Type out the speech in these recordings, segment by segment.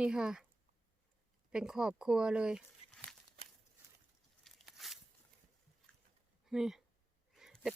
นี่ค่ะ เป็นครอบครัวเลย นี่แต่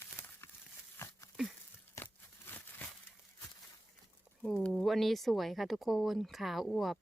โอ้โหอันนี้สวยค่ะทุกคน ขาวอวบ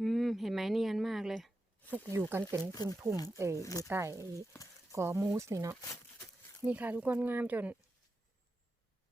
อืม เห็นไหมเนียนมากเลยซุกอยู่กันเป็นพุ่มๆ เอยอยู่ใต้กอมูสนี่เนาะ นี่ค่ะทุกคนงามจน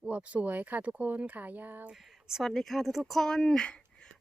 อวบสวยค่ะทุกคนขายาว สวัสดีค่ะทุกๆคน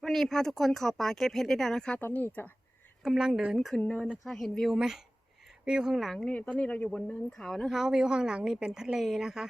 วันนี้พาทุกคนเข้าป่าเก็บเห็ดได้แล้วนะคะ ตอนนี้ก็กำลังเดินขึ้นเนินนะคะ เห็นวิวไหมวิวข้างหลังนี่ตอนนี้เราอยู่บนเนินเขานะคะ วิวข้างหลังนี่เป็นทะเลนะคะ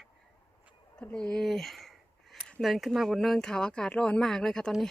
ทะเล เดินขึ้นมาบนเนินเขาอากาศร้อนมากเลยค่ะ ตอนนี้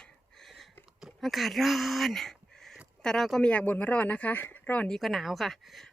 อากาศร้อน แต่เราก็ไม่อยากบ่นมาร้อนนะคะ ร้อนดีกว่าหนาวค่ะ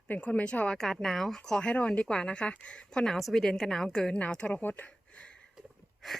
เป็นคนไม่ชอบอากาศหนาว ขอให้ร้อนดีกว่านะคะเพราะหนาวสวีเดนก็หนาวเกินหนาวทรหด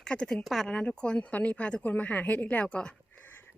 ข้าจะถึงป่าแล้วนะทุกคน ตอนนี้พาทุกคนมาหาเห็ดอีกแล้วก็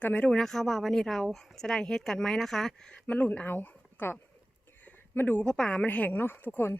ก็ไม่รู้นะคะ ว่าวันนี้เราจะได้เห็ดกันไหมนะคะ มันหลุนเอาก็มาดูเพราะป่ามันแห้งเนาะทุกคน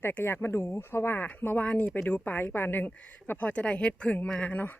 แต่ก็อยากมาดู เพราะว่าเมื่อวานนี้ไปดูป่าอีกป่าหนึ่งก็พอจะได้เห็ดผึ่งมาเนาะ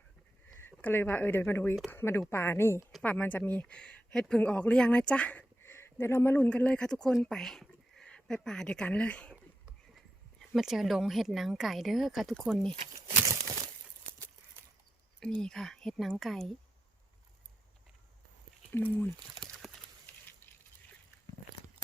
ก็เลยว่าเออเดี๋ยวมาดูมาดูป่านี่ป่ามันจะมีเห็ดผึ่งออกหรือยังนะจ๊ะเดี๋ยวเรามาลุ้นกันเลยค่ะทุกคนไป ไปป่าเดียวกันเลย มาเจอดงเห็ดหนังไก่เด้อค่ะทุกคนนี่ นี่ค่ะ เห็ดหนังไก่ นูน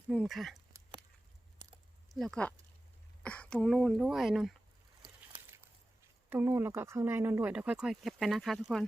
นูนค่ะ แล้วก็ตรงนู่นด้วยนนตรงนู่นแล้วก็ข้างในนนด้วยเดี๋ยวค่อยๆเก็บไปนะคะ ทุกคน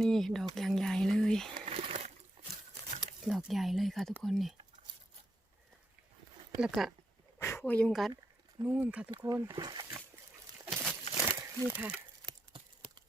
นี่ดอกอย่างใหญ่เลย ดอกใหญ่เลยค่ะ ทุกคนนี่ แล้วก็โอ้ยยุงกัดนู่นค่ะทุกคน นี่ค่ะ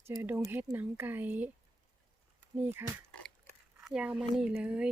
เจอดงเห็ดหนังไก่ นี่ค่ะ ยาวมานี่เลย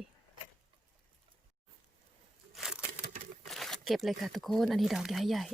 เก็บเลยค่ะทุกคน อันนี้ดอกใหญ่ใหญ่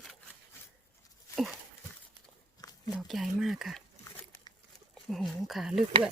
ดอกใหญ่มากค่ะ โอ้โห ขาลึกด้วย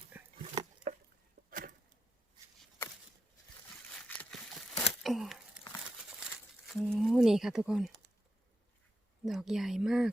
โอ้โหนี่ค่ะทุกคน ดอกใหญ่มาก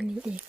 อันนี้อีก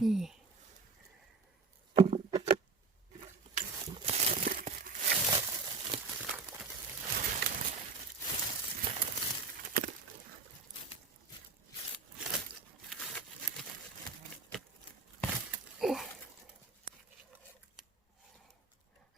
นี่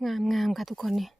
งามงามค่ะทุกคนนี่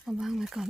เอาวางไว้ก่อน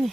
นี่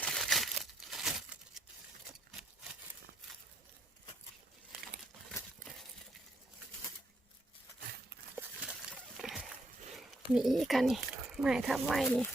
มีอีกกันนี่ไม่ทำไว้นี่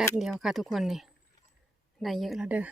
แป๊บเดียวค่ะทุกคนนี่ ได้เยอะแล้วเด้อ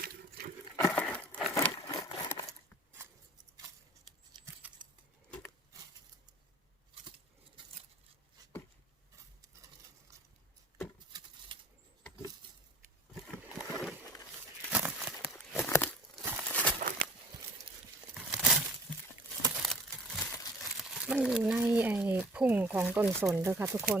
ของต้นสนเลยค่ะทุกคน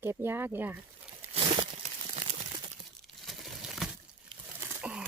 เก็บยากยาก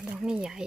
ดอกนี่ใหญ่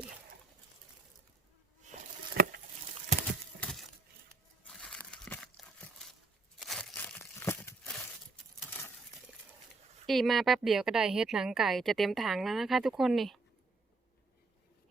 อีกมาแป๊บเดียวก็ได้เฮ็ดหนังไก่จะเต็มถังแล้วนะคะ ทุกคนนี่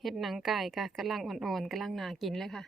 เห็ดหนังไก่ค่ะกำลังอ่อนๆกำลังน่ากินเลยค่ะ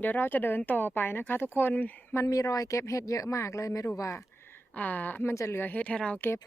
เดี๋ยวเราจะเดินต่อไปนะคะ ทุกคนมันมีรอยเก็บเห็ดเยอะมากเลยไม่รู้ว่า อ่า มันจะเหลือเห็ดให้เราเก็บ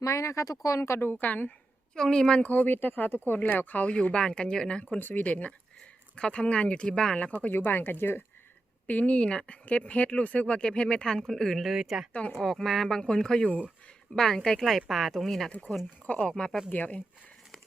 ไหมนะคะ ทุกคนก็ดูกัน ช่วงนี้มันโควิดนะคะ ทุกคนแล้วเขาอยู่บ้านกันเยอะนะ คนสวีเดนน่ะเขาทำงานอยู่ที่บ้านแล้วเขาก็อยู่บ้านกันเยอะ ปีนี้น่ะ เก็บเห็ดรู้สึกว่าเก็บเห็ดไม่ทันคนอื่นเลยจ้ะต้องออกมาบางคนเขาอยู่บ้านใกล้ๆป่าตรงนี้นะทุกคนเขาออกมาแป๊บเดียวเอง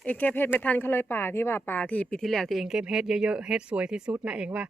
เองเก็บเห็ดไม่ทันเขาเลยป่าที่ว่าป่าที่ปีที่แล้วที่เองเก็บเห็ดเยอะๆเห็ดสวยที่สุดนะเองว่า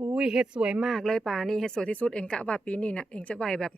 อุ้ยเห็ดสวยมากเลยป่านี่เห็ดสวยที่สุดเองกะว่าปีนี้นะเองจะไหวแบบ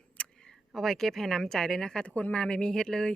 เอาไว้เก็บให้น้ำใจเลยนะคะ ทุกคนมาไม่มีเห็ดเลย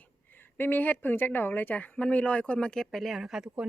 ไม่มีเห็ดผึ่งจักดอกเลยจ้ะมันมีรอยคนมาเก็บไปแล้วนะคะ ทุกคน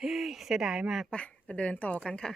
เฮ้ยเสียดายมากปะเราเดินต่อกันค่ะ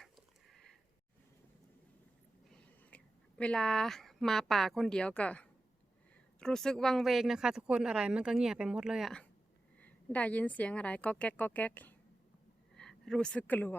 เวลามาป่าคนเดียวก็ รู้สึกวังเวงนะคะ ทุกคนอะไรมันก็เงียบไปหมดเลยอะ ได้ยินเสียงอะไรก็แก๊กก็แก๊ก รู้สึกกลัว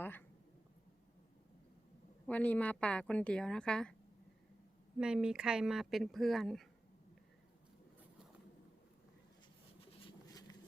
วันนี้มาป่าคนเดียวนะคะ ไม่มีใครมาเป็นเพื่อน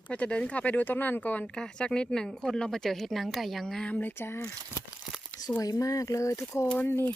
ก็จะเดินเข้าไปดูตรงนั้นก่อนค่ะสักนิดหนึ่งคนเรามาเจอเห็ดหนังไก่อย่างงามเลยจ้า สวยมากเลยทุกคนนี่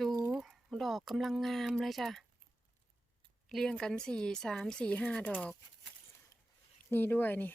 ดูดอกกำลังงามเลยจ้ะเรียงกันสี่สามสี่ห้าดอก นี่ด้วยนี่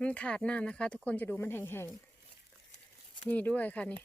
มันขาดน้ำนะคะ ทุกคนจะดูมันแห้งๆ นี่ด้วยค่ะนี่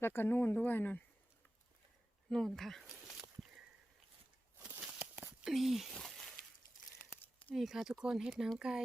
แล้วก็นู่นด้วยนนนู่นค่ะ นี่ นี่ค่ะทุกคนเห็ดหนังไก่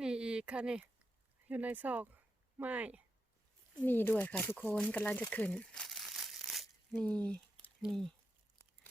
นี่อีกค่ะนี่ อยู่ในซอกไม้นี่ด้วยค่ะทุกคนกำลังจะขึ้น นี่นี่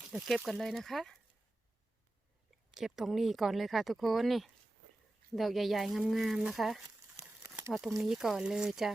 เดี๋ยวเก็บกันเลยนะคะ เก็บตรงนี้ก่อนเลยค่ะทุกคนนี่ดอกใหญ่ๆงามๆนะคะเอาตรงนี้ก่อนเลยจ้ะ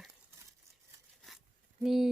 นี่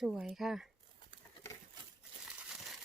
สวยๆค่ะ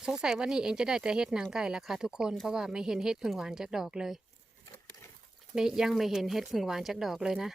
สงสัยว่านี่เองจะได้แต่เห็ดหนังไก่ละค่ะทุกคนเพราะว่าไม่เห็นเห็ดผึ่งหวานจากดอกเลย ไม่ยังไม่เห็นเห็ดผึ่งหวานจากดอกเลยนะ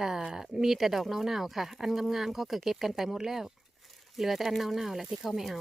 อ่ามีแต่ดอกเน่าๆค่ะ อันงามๆเขาก็เก็บกันไปหมดแล้ว เหลือแต่อันเน่าๆแหละที่เขาไม่เอา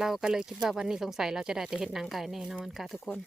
เราก็เลยคิดว่าวันนี้สงสัยเราจะได้แต่เห็ดหนังไก่แน่นอนค่ะทุกคน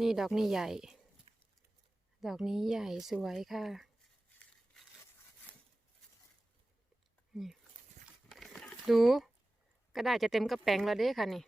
นี่ดอกนี้ใหญ่ ดอกนี้ใหญ่สวยค่ะนี่ดูก็ได้จะเต็มกระแปงแล้วเด้ค่ะนี่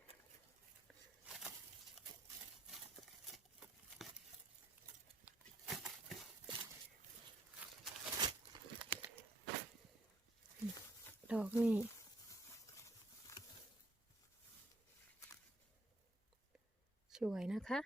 อกนี่ สวยนะคะ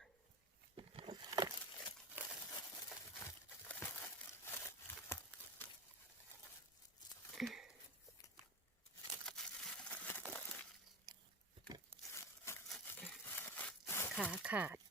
ขาขาด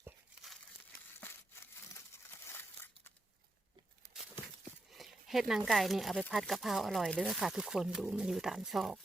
เห็ดนางไก่เนี่ยเอาไปพัดกะเพราอร่อยเด้อค่ะ ทุกคนดูมันอยู่ตามซอก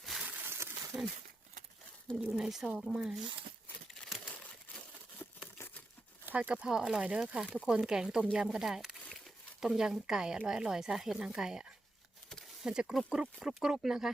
มันอยู่ในซอกไม้ผัดกะเพราอร่อยเด้อค่ะ ทุกคนแกงต้มยำก็ได้ ต้มยำไก่อร่อยอร่อยซะเห็ดนางไก่อะ มันจะกรุบกรุบกรุบกรุบนะคะ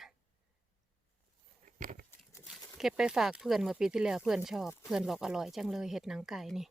เก็บไปฝากเพื่อนเมื่อปีที่แล้วเพื่อนชอบ เพื่อนบอกอร่อยจังเลยเห็ดนังไก่นี่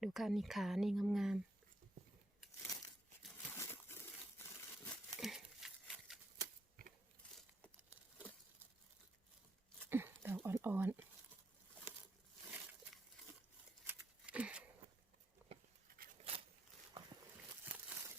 ดูค่ะนี่ขานี่งามๆด อกอ่อนๆ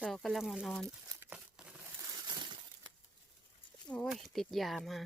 ดอกกำลังอ่อนๆ โอ้ย ติดยามา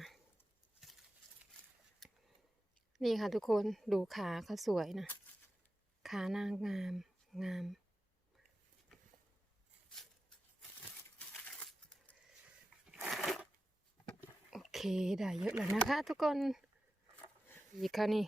นี่ค่ะทุกคนดูขาเขาสวยนะ ขานางงาม งามโอเคได้เยอะแล้วนะคะทุกคน อีกค่ะนี่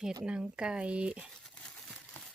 เห็ดนางไก่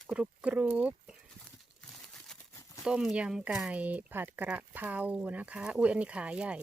กรุบกรุบต้มยำไก่ผัดกระเพรานะคะ อุ้ยอันนี้ขาใหญ่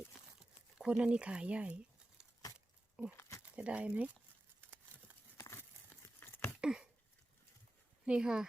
คนอันนี้ขาใหญ่ จะได้ไหม นี่ค่ะ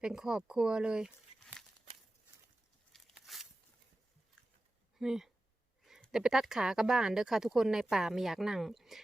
เป็นครอบครัวเลย นี่ เดี๋ยวไปตัดขากระบ้านเด้อค่ะ ทุกคนในป่าไม่อยากนั่ง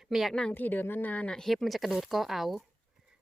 ไม่อยากนั่งที่เดิมนานๆน่ะเห็บมันจะกระโดดก็เอา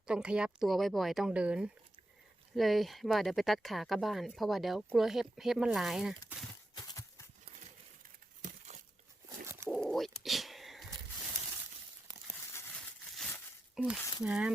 ต้องขยับตัวบ่อยๆต้องเดิน เลยว่าเดี๋ยวไปตัดขากระบ้าน เพราะว่าเดี๋ยวกลัวเห็บเห็บมันหลายนะโอ้ยอุ้ยงาม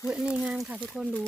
เว้ยนี่งามค่ะทุกคนดู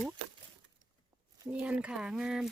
เนียนขางาม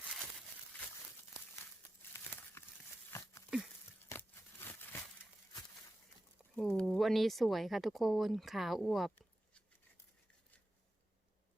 โอ้อันนี้สวยค่ะทุกคนขาวอวบ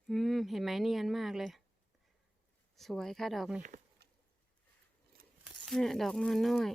อืม เห็นไหมเนียนมากเลย สวยค่ะดอกนี่เนี่ยดอกนอนน้อย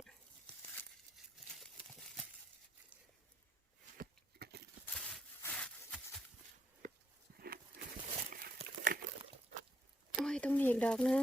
โอ้ยตรงนี้อีกดอกนึง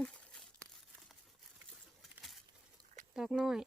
ดอกน้อย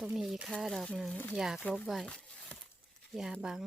ตรงนี้อีกค่ะดอกหนึ่งอยากลบไว้อย่าบัง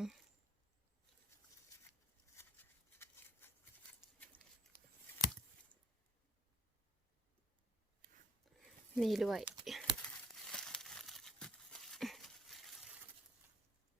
นี่ด้วย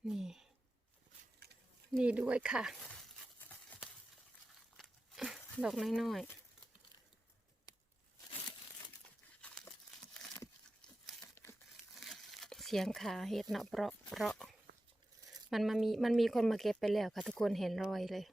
นี่ นี่ด้วยค่ะ ดอกน้อยๆ สียงขาเห็ดเนาะเพราะเพราะมันมามีมันมีคนมาเก็บไปแล้วค่ะทุกคนเห็นรอยเลย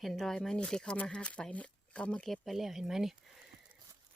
เห็นรอยไหมนี่ที่เขามาหักไปเนี่ยเขามาเก็บไปแล้วเห็นไหมนี่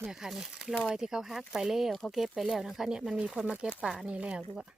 เนี่ยค่ะนี่รอยที่เขาหักไปแล้วเขาเก็บไปแล้วนะคะ เนี่ยมันมีคนมาเก็บป่านี่แล้วด้วย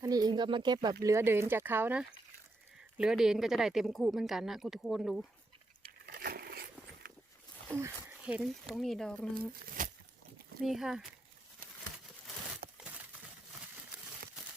อันนี้เองก็มาเก็บแบบเหลือเดินจากเขานะเหลือเดินก็จะได้เต็มคูเหมือนกันนะทุกคนดูเห็นตรงนี้ดอกหนึงนี่ค่ะ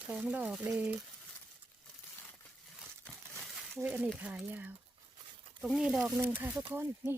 สองดอกเลยอุ้ยอันนี้ขายยาว ตรงนี้ดอกหนึ่งค่ะทุกคน นี่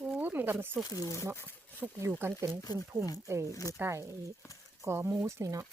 อู้มันก็มาสุกอยู่เนาะ สุกอยู่กันเป็นพุ่มๆ เอยอยู่ใต้กอมูสนี่เนาะ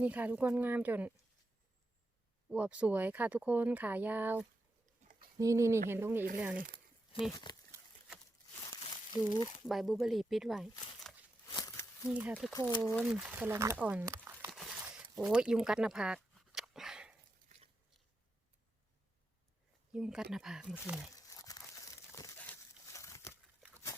นี่ค่ะทุกคนงามจนอวบสวยค่ะทุกคนขายาว นี่นี่นี่เห็นตรงนี้อีกแล้วนี่ นี่ ดูใบบูเบอรี่ปิดไว้ นี่ค่ะทุกคนกำลังละอ่อน โอ้ยยุงกัดหน้าผาก ยุงกัดหน้าผากเมื่อกี้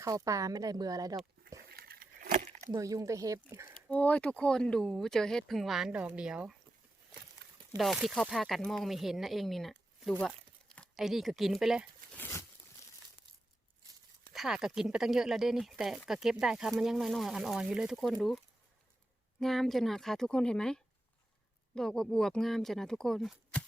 เข้าป่าไม่ได้เบื่ออะไรดอก เบื่อยุงแต่เห็บ โอ้ยทุกคนดูเจอเห็ดพึ่งหวานดอกเดียว ดอกที่เข้าพากันมองไม่เห็นนะเองนี่นะดูอะไอ้นี่ก็กินไปเลยถ้าก็กินไปตั้งเยอะแล้วเด้นี่ แต่ก็เก็บได้ค่ะมันยังน้อยๆอ่อนๆอยู่เลยทุกคนดู งามจังนะค่ะทุกคนเห็นไหมดอกบวบงามจังนะทุกคน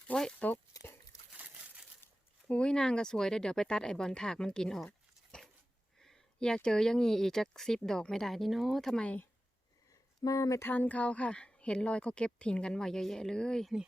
โอ้ยตกอุ้ยนางก็สวยเด้อเดี๋ยวไปตัดไอ้บอลถากมันกินออก อยากเจออยังงี้อีกจะซิบดอกไม่ได้นี่เนาะทำไม มาไม่ทันเขาค่ะ เห็นรอยเขาเก็บทิ้งกันไว้เยอะแยะเลยนี่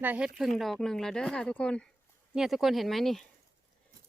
ได้เฮ็ดพึ่งดอกหนึ่งแล้วเด้อค่ะ ทุกคน เนี่ยทุกคนเห็นไหมนี่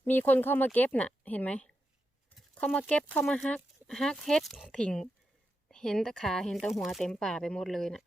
มีคนเข้ามาเก็บน่ะ เห็นไหมเข้ามาเก็บเข้ามาฮักฮักเฮ็ดทิ้ง เห็นตะขาเห็นตะหัวเต็มป่าไปหมดเลยน่ะ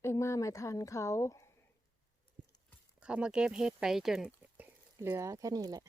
เอ็งมาไม่ทันเขา เขามาเก็บเฮ็ดไปจน เหลือแค่นี้แหละ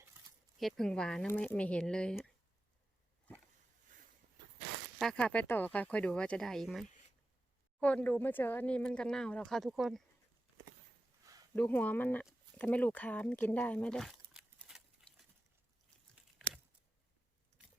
เฮ็ดพึ่งหวานนะไม่ไม่เห็นเลยนะราคาไปต่อค่ะคอยดูว่าจะได้อีกไหมคนดูมาเจออันนี้มันก็เน่าแล้วค่ะทุกคน ดูหัวมันอะแต่ไม่รู้ค้านกินได้ไหมเด้อ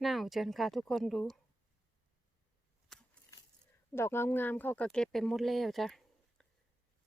เน่าเจินค่ะทุกคนดู ดอกงามๆเขาก็เก็บไปหมดแล้วจ้ะ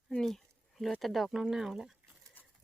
อันนี้เหลือแต่ดอกเน่าๆแล้ว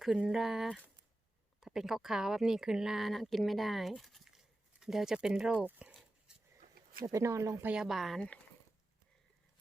ขึ้นรา ถ้าเป็นขาวๆแบบนี้คืนลานะกินไม่ได้ เดี๋ยวจะเป็นโรคเดี๋ยวไปนอนโรงพยาบาล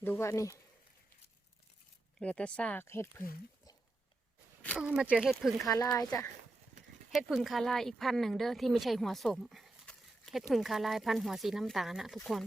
ดูว่านี่ เหลือแต่ซากเห็ดผึ่งอ๋อมาเจอเห็ดผึ่งคาลายจ้ะเห็ดผึ่งคาลายอีกพันหนึ่งเด้อที่ไม่ใช่หัวสม เห็ดผึ่งคาลายพันหัวสีน้ำตาลนะทุกคน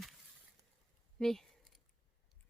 นี่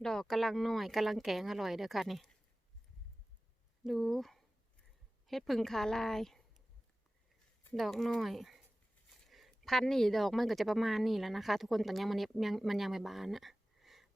ดอกกำลังน้อยกำลังแกงอร่อยเด้อค่ะนี่ ดูเฮ็ดพึ่งขาลาย ดอกน้อย พันนี่ดอกมันก็จะประมาณนี้แล้วนะคะ ทุกคนแต่ยังมันยังมันยังไม่บานอะ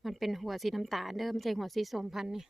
มันเป็นหัวสีน้ำตาลเด้อไม่ใช่หัวสีสมพันนี่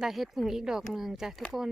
ได้เฮ็ดพึ่งอีกดอกหนึ่งจ้ะทุกคน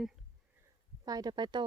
ไปเดี๋ยวไปต่อ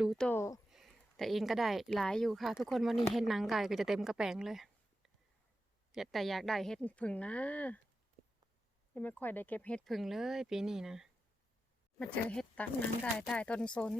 ดูต่อ แต่เองก็ได้หลายอยู่ค่ะ ทุกคนวันนี้เฮ็ดหนังไก่ก็จะเต็มกระแปงเลยอยากแต่อยากได้เฮ็ดพึ่งนะยังไม่ค่อยได้เก็บเฮ็ดพึ่งเลยปีนี้นะมาเจอเฮ็ดตักหนังไก่ใต้ต้นสน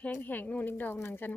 แห้งแห้งนู่นอีกดอกหนังจัน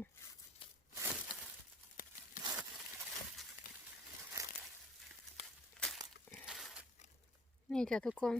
นี่จ้ะทุกคน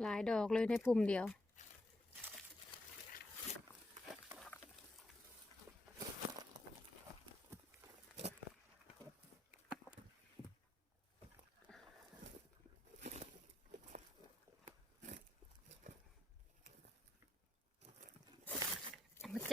หลายดอกเลยในพุ่มเดียว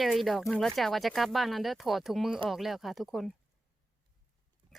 เจออีดอกหนึ่งแล้วจ้ะว่าจะกลับบ้านแล้วเด้อถอดถุงมือออกแล้วค่ะ ทุกคน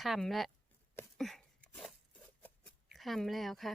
ค่ำแล้วค่ำแล้วค่ะ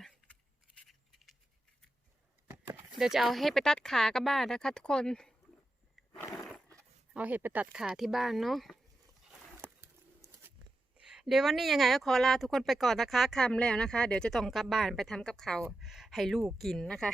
เดี๋ยวจะเอาเห็ดไปตัดขากลับบ้านนะคะ ทุกคน เอาเห็ดไปตัดขาที่บ้านเนาะเดี๋ยววันนี้ยังไงก็ขอลาทุกคนไปก่อนนะคะคำแล้วนะคะ เดี๋ยวจะต้องกลับบ้านไปทำกับเขาให้ลูกกินนะคะ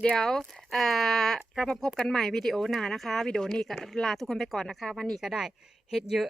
เดี๋ยวอ่าเรามาพบกันใหม่วิดีโอหน้านะคะวิดีโอนี้ก็ลาทุกคนไปก่อนนะคะ วันนี้ก็ได้เฮ็ดเยอะ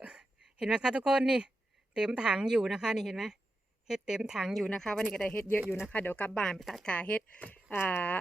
เห็นไหมคะทุกคนนี่เต็มถังอยู่นะคะนี่เห็นไหมเฮ็ดเต็มถังอยู่นะคะ วันนี้ก็ได้เฮ็ดเยอะอยู่นะคะ เดี๋ยวกลับบ้านไปตัดขาเฮ็ดอ่า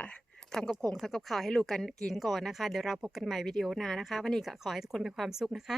ทำกับผงทำกับข้าวให้ลูกกันกินก่อนนะคะ เดี๋ยวเราพบกันใหม่วิดีโอหน้านะคะ วันนี้ก็ขอให้ทุกคนมีความสุขนะคะ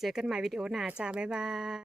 เจอกันใหม่วิดีโอหน้าจ้าบ๊ายบาย